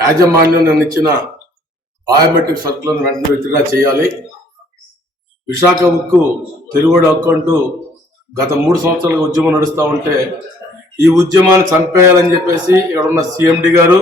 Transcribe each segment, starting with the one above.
యాజమాన్యం నిన్న ఇచ్చిన బయోమెట్రిక్ సర్కులను వెంటనే విత్డ్రా చేయాలి. విశాఖ ఉక్కు తెలుగుడు హక్కు అంటూ గత మూడు సంవత్సరాలుగా ఉద్యమం నడుస్తూ ఉంటే ఈ ఉద్యమాన్ని చంపేయాలని చెప్పేసి ఇక్కడ ఉన్న సిఎండి గారు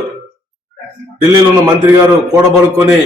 ఢిల్లీలో ఉన్న మంత్రి గారు కూడబడుకొని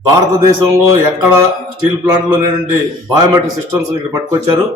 భారతదేశంలో ఎక్కడ స్టీల్ ప్లాంట్లో లేనండి బయోమెట్రిక్ సిస్టమ్స్ ఇక్కడ పట్టుకొచ్చారు.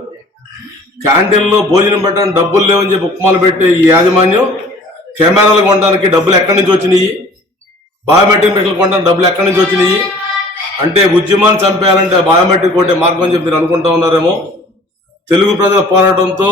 క్యాంటీన్లో భోజనం పెట్టడానికి డబ్బులు లేవని చెప్పి ఉప్మాలు పెట్టే ఈ యాజమాన్యం కెమెరాలు కొనడానికి డబ్బులు ఎక్కడి నుంచి వచ్చినాయి? బయోమెట్రిక్ మెషిన్లు కొనడానికి డబ్బులు ఎక్కడి నుంచి వచ్చినాయి? అంటే ఉద్యమాన్ని చంపేయాలంటే బయోమెట్రిక్ కొట్టే మార్గం అని చెప్పి మీరు అనుకుంటా ఉన్నారేమో. తెలుగు ప్రజల పోరాటంతో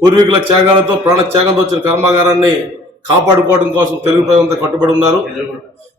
పూర్వీకుల త్యాగాలతో ప్రాణ త్యాగంతో వచ్చిన కర్మాగారాన్ని కాపాడుకోవడం కోసం తెలుగు ప్రజలంతా కట్టుబడి ఉన్నారు.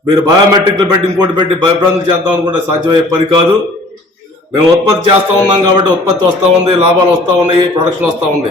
మీరు బయోమెట్రిక్లు పెట్టి ఇంకోటి పెట్టి భయభ్రాంతులు చేద్దాం అనుకుంటే సాధ్యమయ్యే పని కాదు. మేము ఉత్పత్తి చేస్తూ ఉన్నాం కాబట్టి ఉత్పత్తి వస్తూ ఉంది లాభాలు వస్తూ ఉన్నాయి ప్రొడక్షన్ వస్తూ ఉంది.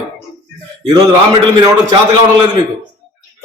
ఈరోజు రా మెటీరియల్ మీరు ఇవ్వడం చేత కావడం లేదు మీకు.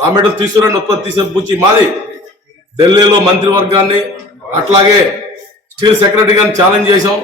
ఆ మెటీరియల్ తీసుకురండి ఉత్పత్తి తీసే పుచ్చి మాది. ఢిల్లీలో మంత్రివర్గాన్ని అట్లాగే స్టీల్ సెక్రటరీ గారిని ఛాలెంజ్ చేశాం.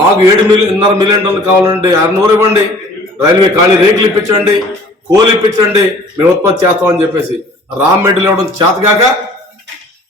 మాకు ఏడు మిలియన్నర మిలియన్ టన్నులు కావాలంటే అరనూరు ఇవ్వండి. రైల్వే ఖాళీ రేకులు ఇప్పించండి కోలు ఇప్పించండి మేము ఉత్పత్తి చేస్తామని చెప్పేసి. రా మెటీరియల్ ఇవ్వడం చేతగాక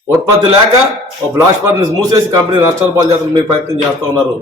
ఉత్పత్తి లేక ఓ బ్లాస్ట్ ఫర్నెస్ మూసేసి కంపెనీ నష్టాలు పాలు చేస్తాం మీరు ప్రయత్నం చేస్తూ ఉన్నారు.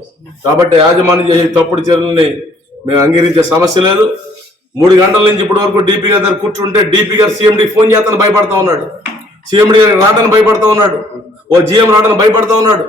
కాబట్టి యాజమాన్యం చేసే తప్పుడు చర్యలని మేము అంగీకరించే సమస్య లేదు. మూడు గంటల నుంచి ఇప్పటి వరకు డీపీ గారి దగ్గర కూర్చుంటే డీపీ గారు సీఎండీ ఫోన్ చేస్తాను భయపడతా ఉన్నాడు. సీఎండీ గారికి రావడానికి భయపడతా ఉన్నాడు. ఓ జీఎం రావడానికి భయపడతా ఉన్నాడు.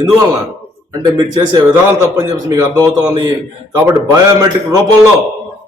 ఎందువల్ల? అంటే మీరు చేసే విధానాలు తప్పని చెప్పేసి మీకు అర్థమవుతా కాబట్టి బయోమెట్రిక్ రూపంలో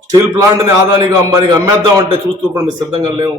స్టీల్ ప్లాంట్ని ఆదానికి అంబానికి అమ్మేద్దాం అంటే చూస్తూ కూడా మేము సిద్ధంగా లేవు.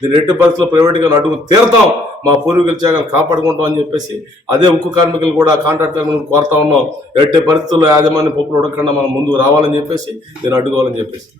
దీని ఎట్టి పరిస్థితుల్లో ప్రైవేట్గా అడుగు తీరుతాం. మా పూర్వీకుల త్యాగాలు కాపాడుకుంటాం అని చెప్పేసి అదే ఉక్కు కార్మికులు కూడా కాంట్రాక్ట్ కార్మికులు కోరుతా ఉన్నాం. ఎట్టి పరిస్థితుల్లో యాజమాన్య పప్పులు ఉడకకుండా మనం ముందుకు రావాలని చెప్పేసి నేను అడ్డుకోవాలని చెప్పేసి.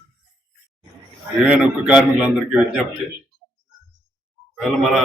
యుఎన్ ఉక్కు కార్మికులందరికీ విజ్ఞప్తి వేళ మన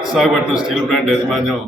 విశాఖపట్నం స్టీల్ ప్లాంట్ యాజమాన్యం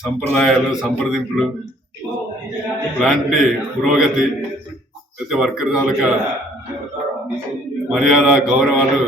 సంప్రదాయాలు సంప్రదింపులు ప్లాంట్ని పురోగతి ప్రతి వర్కర్ తాలూకా మర్యాద గౌరవాలు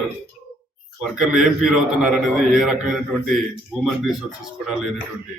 వర్కర్లు ఏం ఫీల్ అవుతున్నారు అనేది ఏ రకమైనటువంటి హ్యూమన్ రిసోర్సెస్ కూడా లేనటువంటి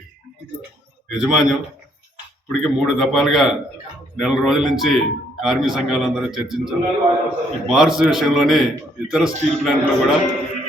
యజమాన్యం. ఇప్పటికి మూడు దఫాలుగా నెల రోజుల నుంచి కార్మిక సంఘాలందరూ చర్చించారు ఈ బార్స్ విషయంలోనే ఇతర స్టీల్ ప్లాంట్లో కూడా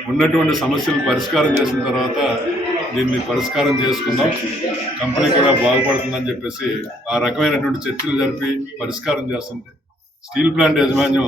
ఉన్నటువంటి సమస్యలు పరిష్కారం చేసిన తర్వాత దీన్ని పరిష్కారం చేసుకుందాం. కంపెనీ కూడా బాగుపడుతుందని చెప్పేసి ఆ రకమైనటువంటి చర్చలు జరిపి పరిష్కారం చేస్తుంది స్టీల్ ప్లాంట్ యాజమాన్యం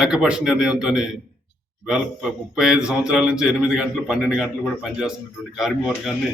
ఏకపక్ష నిర్ణయంతో వేల ముప్పై ఐదు సంవత్సరాల నుంచి ఎనిమిది గంటలు పన్నెండు గంటలు కూడా పనిచేస్తున్నటువంటి కార్మిక వర్గాన్ని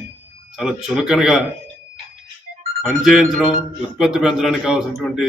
చాలా చులకనగా పని చేయించడం ఉత్పత్తి పెంచడానికి కావాల్సినటువంటి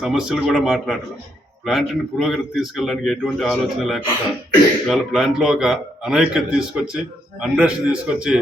సమస్యలు కూడా మాట్లాడడం ప్లాంట్ని పురోగతి తీసుకెళ్ళడానికి ఎటువంటి ఆలోచన లేకుండా ఇవాళ ప్లాంట్లో ఒక అనైక్యత తీసుకొచ్చి అండర్స్ట్ తీసుకొచ్చి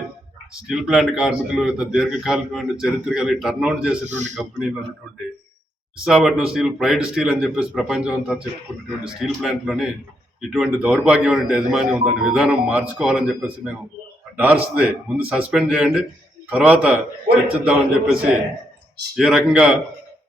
స్టీల్ ప్లాంట్ కార్మికులు ఇంత దీర్ఘకాలికమైన చరిత్ర కలిగి టర్న్అవుట్ చేసేటువంటి కంపెనీలు ఉన్నటువంటి విశాఖపట్నం స్టీల్ ప్రైడ్ స్టీల్ అని చెప్పేసి ప్రపంచం అంతా చెప్పుకున్నటువంటి స్టీల్ ప్లాంట్లోని ఇటువంటి దౌర్భాగ్యమైన యజమాన్యం దాని విధానం మార్చుకోవాలని చెప్పేసి మేము డార్స్దే ముందు సస్పెండ్ చేయండి. తర్వాత చర్చిద్దామని చెప్పేసి ఏ రకంగా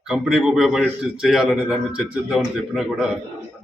కంపెనీకి ఉపయోగపడి చేయాలనే దాన్ని చర్చిద్దామని చెప్పినా కూడా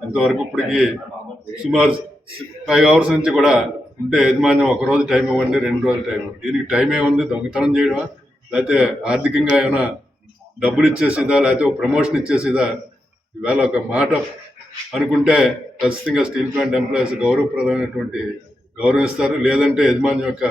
ఇంతవరకు ఇప్పటికి సుమారు ఫైవ్ అవర్స్ నుంచి కూడా ఉంటే యజమాన్యం ఒక రోజు టైం ఇవ్వండి రెండు రోజులు టైం ఇవ్వండి. దీనికి టైం ఏముంది? దొంగతనం చేయడమా? లేకపోతే ఆర్థికంగా ఏమైనా డబ్బులు ఇచ్చేసేదా? లేకపోతే ఒక ప్రమోషన్ ఇచ్చేసేదా? ఈవేళ ఒక మాట అనుకుంటే ఖచ్చితంగా స్టీల్ ప్లాంట్ ఎంప్లాయీస్ గౌరవప్రదమైనటువంటి గౌరవిస్తారు. లేదంటే యజమాని యొక్క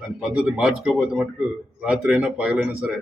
దాని పద్ధతి మార్చుకోకపోతే మటుకు రాత్రి అయినా పగలైనా సరే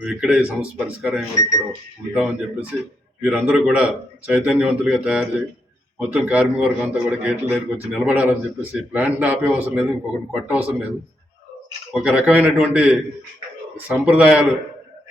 ఇక్కడే ఈ సమస్య పరిష్కారం వరకు కూడా ఉంటామని చెప్పేసి వీరందరూ కూడా చైతన్యవంతులుగా తయారు చేయి. మొత్తం కార్మిక వర్గం అంతా కూడా గేట్ల దగ్గరికి వచ్చి నిలబడాలని చెప్పేసి ప్లాంట్ని ఆపే అవసరం లేదు ఇంకొకరిని కొట్ట అవసరం లేదు. ఒక రకమైనటువంటి సంప్రదాయాలు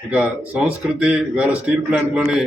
ఇక సంస్కృతి వేళ స్టీల్ ప్లాంట్లోని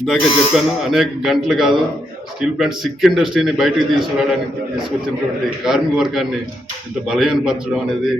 ఇందాక చెప్పాను అనేక గంటలు కాదు స్టీల్ ప్లాంట్ సిక్ ఇండస్ట్రీని బయటకు తీసుకురావడానికి తీసుకొచ్చినటువంటి కార్మిక వర్గాన్ని ఇంత బలహీనపరచడం అనేది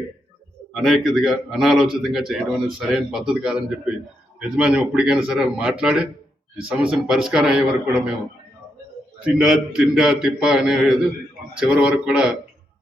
అనేకదిగా అనాలోచితంగా చేయడం అనేది సరైన పద్ధతి కాదని చెప్పి యజమాన్యం ఎప్పటికైనా సరే మాట్లాడి ఈ సమస్యను పరిష్కారం అయ్యే వరకు కూడా మేము తిండా తిండా తిప్ప అనేది చివరి వరకు కూడా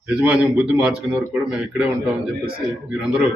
యజమాన్యం బుద్ధి మార్చుకునే వరకు కూడా మేము ఇక్కడే ఉంటామని చెప్పేసి మీరందరూ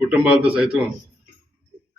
కుటుంబాలతో సైతం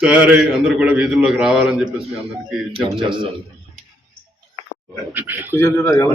తయారై అందరూ కూడా వీధుల్లోకి రావాలని చెప్పేసి మీ అందరికీ విజ్ఞప్తి చేస్తాను ఎక్కువ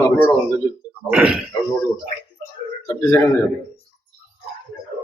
upload thirty second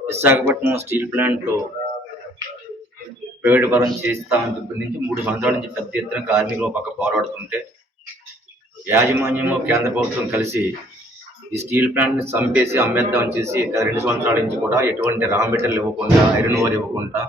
Visakhapatnam steel ప్లాంట్లో ప్రైవేట్ పరం చేస్తామని చెప్పి నుంచి మూడు సంవత్సరాల నుంచి పెద్ద ఎత్తున కార్మికులు పక్క పోరాడుతుంటే యాజమాన్యము కేంద్ర ప్రభుత్వం కలిసి ఈ స్టీల్ ప్లాంట్ని చంపేసి అమ్మేద్దాం చేసి రెండు సంవత్సరాల నుంచి కూడా ఎటువంటి రా మెటీరియల్ ఇవ్వకుండా ఐరన్ ఓర్ ఇవ్వకుండా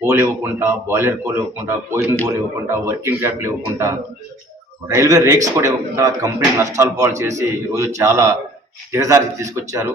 కోల్ ఇవ్వకుండా బాయిలర్ కోల్ ఇవ్వకుండా కోయింగ్ కోల్ ఇవ్వకుండా వర్కింగ్ క్యాపిటల్ ఇవ్వకుండా రైల్వే రేక్స్ కూడా ఇవ్వకుండా కంపెనీ నష్టాలు పాలు చేసి ఈరోజు చాలా దిగజారి తీసుకొచ్చారు.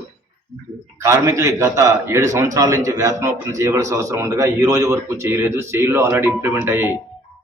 కార్మికులకి గత ఏడు సంవత్సరాల నుంచి వేతనోపం చేయవలసిన అవసరం ఉండగా ఈ రోజు వరకు చేయలేదు. సెయిల్లో ఆల్రెడీ ఇంప్లిమెంట్ అయ్యి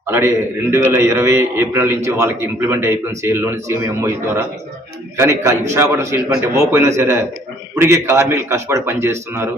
ఆల్రెడీ రెండు వేల ఇరవై ఏప్రిల్ నుంచి వాళ్ళకి ఇంప్లిమెంట్ అయిపోయింది సేల్లోని సీఎం ఎంఓఈ ద్వారా. కానీ విశాఖపట్నం స్టీల్ ప్లాంట్ ఇవ్వకపోయినా సరే ఇప్పటికీ కార్మికులు కష్టపడి పనిచేస్తున్నారు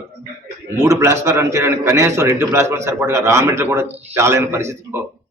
మూడు ప్లాస్మర్ రన్ చేయడానికి కనీసం రెండు ప్లాస్మర్ సరిపడగా రా మెటీరియల్ కూడా చాలైన పరిస్థితి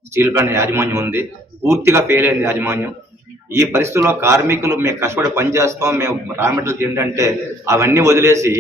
స్టీల్ ప్లాంట్ యాజమాన్యం ఉంది. పూర్తిగా ఫెయిల్ అయింది యాజమాన్యం. ఈ పరిస్థితుల్లో కార్మికులు మేము కష్టపడి పని చేస్తాం మేము రా మెటీరియల్ ఏంటంటే అవన్నీ వదిలేసి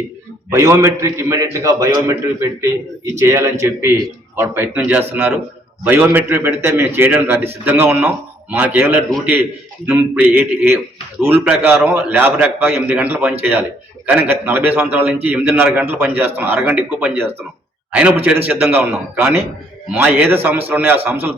బయోమెట్రిక్ ఇమ్మీడియట్గా బయోమెట్రిక్ పెట్టి ఇది చేయాలని చెప్పి వాళ్ళు ప్రయత్నం చేస్తున్నారు. బయోమెట్రిక్ పెడితే మేము చేయడానికి అది సిద్ధంగా ఉన్నాం. మాకేమైనా డ్యూటీ ఇప్పుడు ఎయిట్- రూల్ ప్రకారం ల్యాబ్ ప్రకారం ఎనిమిది గంటలు పని చేయాలి. కానీ గత నలభై సంవత్సరాల నుంచి ఎనిమిదిన్నర గంటలు పని చేస్తున్నాం. అరగంట ఎక్కువ పని చేస్తున్నాం. అయినప్పుడు చేయడానికి సిద్ధంగా ఉన్నాం. కానీ మా ఏదో సమస్యలు ఉన్నాయో ఆ సమస్యలు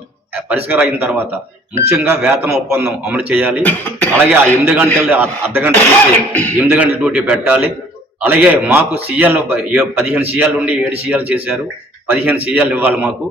పరిష్కారం అయిన తర్వాత ముఖ్యంగా వేతన ఒప్పందం అమలు చేయాలి. అలాగే ఆ ఎనిమిది గంటలు అర్ధ గంట ఎనిమిది గంటల డ్యూటీ పెట్టాలి. అలాగే మాకు సీఎల్ పదిహేను సీఎల్ ఉండి ఏడు సీఎల్ చేశారు. పదిహేను సీఎల్ ఇవ్వాలి మాకు.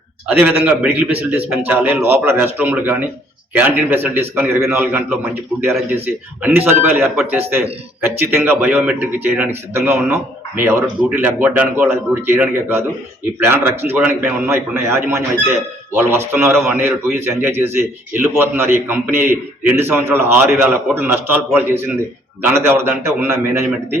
అదేవిధంగా మెడికల్ ఫెసిలిటీస్ పెంచాలి. లోపల రెస్ట్ రూమ్లు కానీ క్యాంటీన్ ఫెసిలిటీస్ కానీ ఇరవై నాలుగు గంటలు మంచి ఫుడ్ అరేంజ్ చేసి అన్ని సదుపాయాలు ఏర్పాటు చేస్తే ఖచ్చితంగా బయోమెట్రిక్ చేయడానికి సిద్ధంగా ఉన్నాం. మీ ఎవరు డ్యూటీలు ఎగ్గొట్టడానికో లేదా డ్యూటీ చేయడానికే కాదు ఈ ప్లాన్ రక్షించుకోవడానికి మేము ఉన్నాం. ఇప్పుడున్న యాజమాన్యం అయితే వాళ్ళు వస్తున్నారు one year two years enjoy చేసి వెళ్ళిపోతున్నారు. ఈ కంపెనీ రెండు సంవత్సరాలు ఆరు వేల కోట్ల నష్టాలు పాలు చేసింది. ఘనత ఎవరిదంటే ఉన్న మేనేజ్మెంట్ది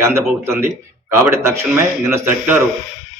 కేంద్ర ప్రభుత్వంది. కాబట్టి తక్షణమే నిన్న సెక్టర్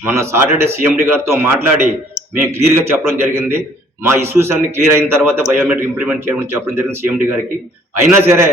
మన సాటర్డే సీఎండి గారితో మాట్లాడి మేము క్లియర్గా చెప్పడం జరిగింది. మా ఇష్యూస్ అన్ని క్లియర్ అయిన తర్వాత బయోమెట్రిక్ ఇంప్లిమెంట్ చేయమని చెప్పడం జరిగింది సీఎండి గారికి. అయినా సరే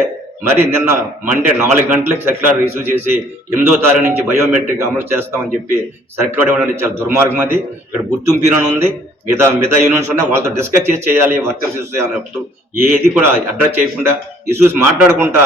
మరి నిన్న మండే నాలుగు గంటలకు సర్క్యులర్ ఇష్యూ చేసి ఎనిమిదో తారీఖు నుంచి బయోమెట్రిక్ అమలు చేస్తామని చెప్పి సర్క్యులర్ ఇవ్వడం అనేది చాలా దుర్మార్గం అది. ఇక్కడ గుర్తింపు యూనియన్ ఉంది. మిగతా మిగతా యూనియన్స్ ఉన్నాయి వాళ్ళతో డిస్కస్ చేసి చేయాలి వర్కర్స్ ఇష్యూస్ అన్నప్పుడు ఏది కూడా అడ్రస్ చేయకుండా ఇష్యూస్ మాట్లాడకుండా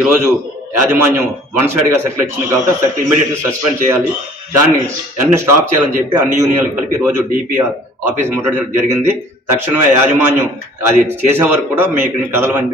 ఈరోజు యాజమాన్యం వన్ సైడ్గా ఇచ్చింది కాబట్టి సెటిల్ ఇమీడియట్గా సస్పెండ్ చేయాలి. దాన్ని అన్ని స్టాప్ చేయాలని చెప్పి అన్ని యూనియన్లు కలిపి రోజు డిపిఆర్ ఆఫీస్ ముట్టడం జరిగింది. తక్షణమే యాజమాన్యం అది చేసే వరకు కూడా మీకు కదలమని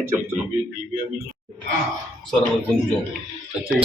చెప్తున్నాం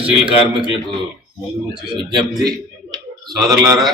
స్టీల్ కార్మికులకు విజ్ఞప్తి. సోదరులారా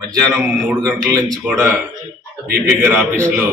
మధ్యాహ్నం మూడు గంటల నుంచి కూడా బీపీ గారి ఆఫీసులో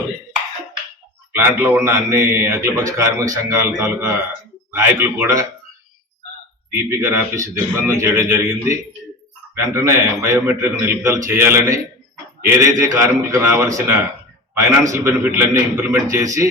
ప్లాంట్లో ఉన్న అన్ని అఖిలపక్ష కార్మిక సంఘాల తాలూకా నాయకులు కూడా బీపీ గారి ఆఫీసు దిగ్బంధం చేయడం జరిగింది. వెంటనే బయోమెట్రిక్ నిలుపుదల చేయాలని ఏదైతే కార్మికులకు రావాల్సిన ఫైనాన్షియల్ బెనిఫిట్లన్నీ ఇంప్లిమెంట్ చేసి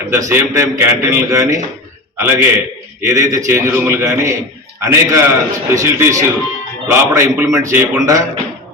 అట్ ద సేమ్ టైం క్యాంటీన్లు కానీ అలాగే ఏదైతే చేంజ్ రూములు కానీ అనేక ఫెసిలిటీస్ లోపల ఇంప్లిమెంట్ చేయకుండా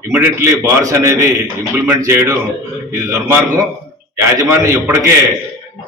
ఇమ్మీడియట్లీ బార్స్ అనేది ఇంప్లిమెంట్ చేయడం ఇది దుర్మార్గం. యాజమాన్యం ఇప్పటికే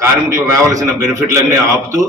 కార్మికులకు రావాల్సిన బెనిఫిట్లన్నీ ఆపుతూ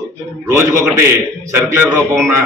రోజుకొకటి సర్క్యులర్ రూపంలో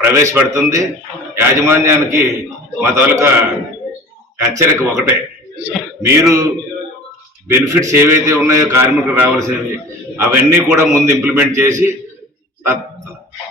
ప్రవేశపెడుతుంది. యాజమాన్యానికి మా తాలూకా హెచ్చరిక ఒకటే. మీరు బెనిఫిట్స్ ఏవైతే ఉన్నాయో కార్మికులకు రావాల్సినవి అవన్నీ కూడా ముందు ఇంప్లిమెంట్ చేసి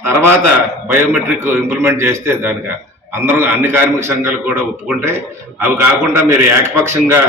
తర్వాత బయోమెట్రిక్ ఇంప్లిమెంట్ చేస్తే దానికి అందరూ అన్ని కార్మిక సంఘాలు కూడా ఒప్పుకుంటాయి అవి కాకుండా మీరు ఏకపక్షంగా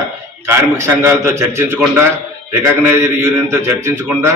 కార్మిక సంఘాలతో చర్చించకుండా రికగ్నైజ్డ్ యూనియన్తో చర్చించకుండా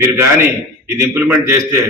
మీరు కానీ ఇది ఇంప్లిమెంట్ చేస్తే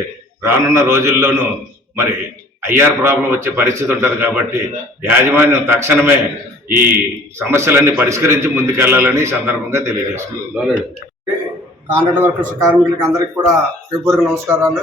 రానున్న రోజుల్లోనూ మరి ఐఆర్ ప్రాబ్లం వచ్చే పరిస్థితి ఉంటుంది కాబట్టి యాజమాన్యం తక్షణమే ఈ సమస్యలన్నీ పరిష్కరించి ముందుకెళ్ళాలని సందర్భంగా తెలియజేస్తున్నాను. కాంట్రాక్ట్ వర్కర్స్ కార్మికులకి అందరికి కూడా హృదయపూర్వక నమస్కారాలు.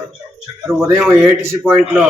మరి ఉదయం ఏటీసీ పాయింట్లో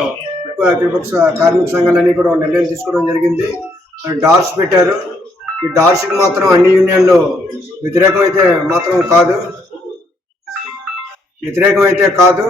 ఎక్కువ అఖిలపక్ష కార్మిక సంఘాలన్నీ కూడా నిర్ణయం తీసుకోవడం జరిగింది. డార్స్ పెట్టారు. ఈ డార్స్కి మాత్రం అన్ని యూనియన్లు వ్యతిరేకం అయితే మాత్రం కాదు. వ్యతిరేకం అయితే కాదు.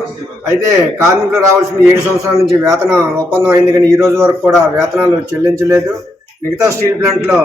అయితే కార్మికులు రావాల్సిన ఏడు సంవత్సరాల నుంచి వేతన ఒప్పందం అయింది కానీ ఈ రోజు వరకు కూడా వేతనాలు చెల్లించలేదు. మిగతా స్టీల్ ప్లాంట్లో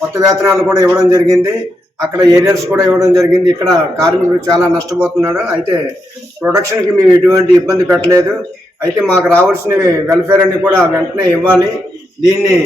కొత్త వేతనాలు కూడా ఇవ్వడం జరిగింది. అక్కడ ఏరియర్స్ కూడా ఇవ్వడం జరిగింది. ఇక్కడ కార్మికుడు చాలా నష్టపోతున్నాడు. అయితే ప్రొడక్షన్కి మేము ఎటువంటి ఇబ్బంది పెట్టలేదు. అయితే మాకు రావాల్సిన వెల్ఫేర్ అన్ని కూడా వెంటనే ఇవ్వాలి. దీన్ని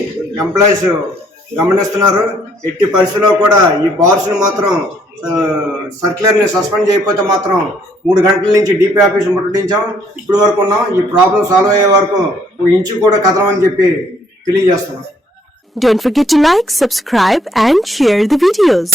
ఎంప్లాయీస్ గమనిస్తున్నారు. ఎట్టి పరిస్థితిలో కూడా ఈ బార్స్ను మాత్రం సర్క్యులర్ని సస్పెండ్ చేయకపోతే మాత్రం మూడు గంటల నుంచి డిపి ఆఫీస్ ముట్టడించాం. ఇప్పుడు వరకు ఉన్నాం. ఈ ప్రాబ్లం సాల్వ్ అయ్యే వరకు ఇంచు కూడా కదలమని చెప్పి తెలియజేస్తున్నాం. Don't forget to like, subscribe and share the videos.